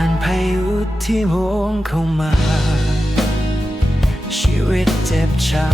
านพายุที่โหมเข้ามา ชีวิตเจ็บช้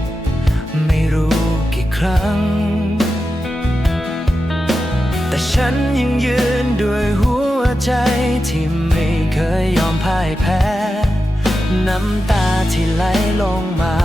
ำไม่รู้กี่ครั้ง แต่ฉันยังยืนด้วยหัวใจที่ไม่เคยยอมพ่ายแพ้ น้ำตาที่ไหลลงมา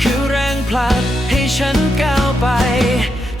คือแรงผลักให้ฉันก้าวไป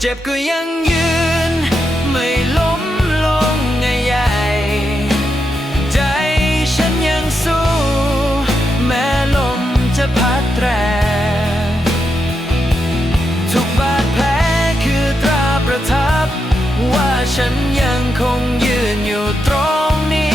เจ็บก็ยังยืน ว่าฉันยังคงยืนอยู่ตรงนี้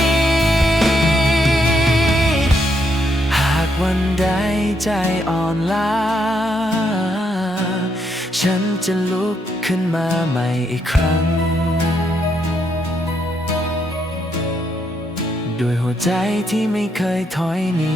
หากวันใดใจอ่อนล้า ฉันจะลุกขึ้นมาใหม่อีกครั้ง ด้วยหัวใจที่ไม่เคยถอยหนี